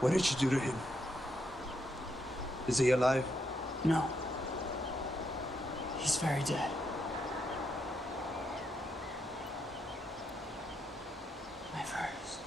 What did you do to him? Is he alive? No. He's very dead. My first.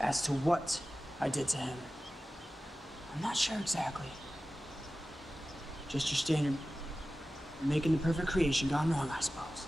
As to what I did to him, I'm not sure exactly. Just your standard making the perfect creation gone wrong, I suppose.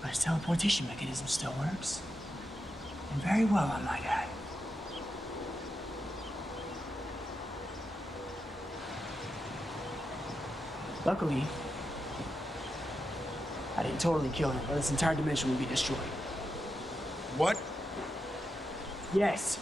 But his teleportation mechanism still works. And very well, I might add. Luckily, I didn't totally kill him, or this entire dimension would be destroyed. What? Yes.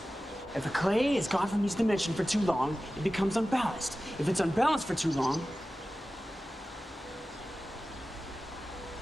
If a clay is gone from this dimension for too long, it becomes unbalanced. If it's unbalanced for too long,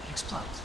it explodes.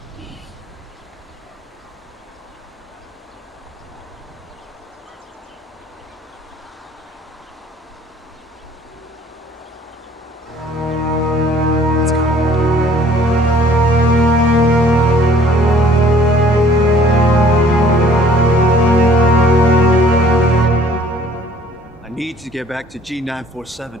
Back to G947.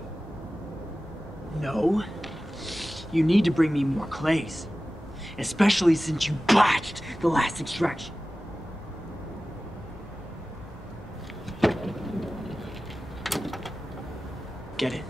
No. You need to bring me more clays. Especially since you botched the last extraction. Get it?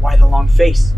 Why the long face?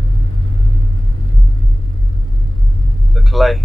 The clay.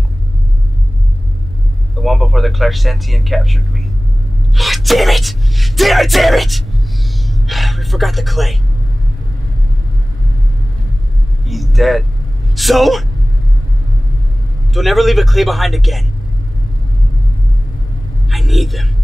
The one before the clairsentient captured me. Damn it! Damn it! Damn it! We forgot the clay. He's dead. So? Don't ever leave a clay behind again. I need them.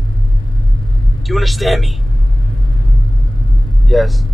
Do you understand me? Yes.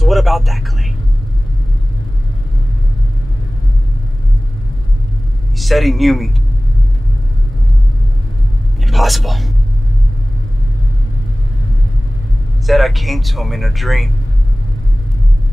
So what about that clay? He said he knew me. Impossible. Said I came to him in a dream,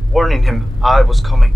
warning him I was coming.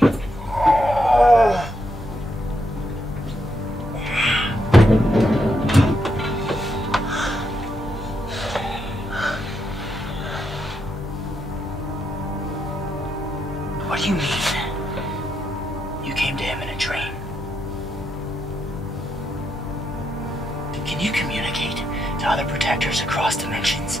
Other protectors across dimensions?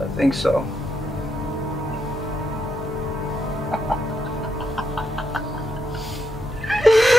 I think so.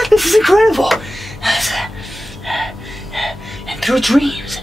This is incredible! And through dreams.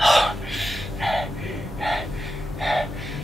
Oh.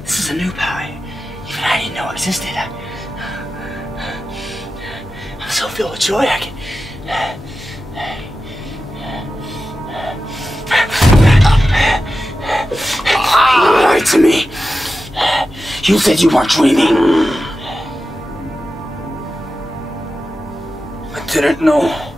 This is a new power. Even I didn't know existed. I'm so filled with joy I can. You said you weren't dreaming. I didn't know.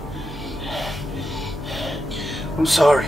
I'm sorry.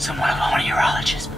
Somewhat of a meteorologist.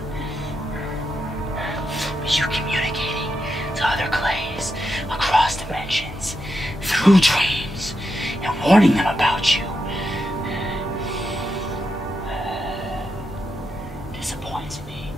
But you communicating to other clays across dimensions through dreams and warning them about you uh, disappoints me.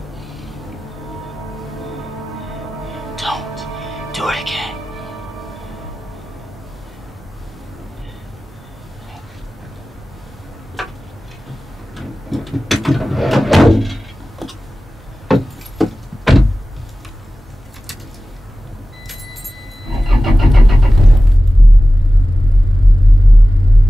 Don't do it again.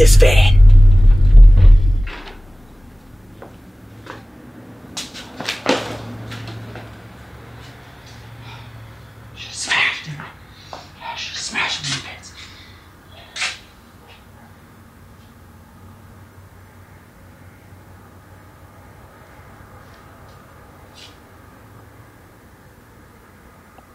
This van.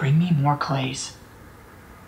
Bring me more clays,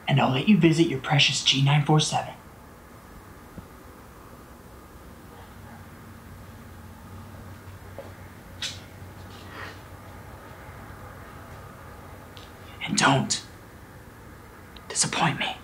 and I'll let you visit your precious G947. And don't disappoint me.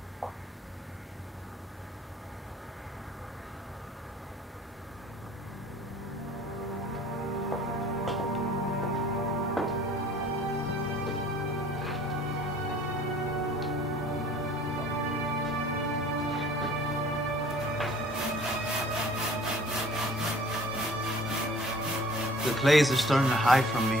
The clays are starting to hide from me.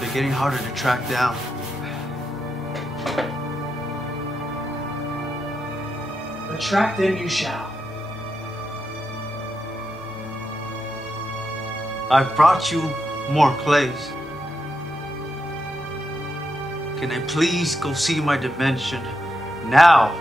They're getting harder to track down. But track them you shall. I've brought you more clays. Can I please go see my dimension now?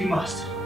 You must.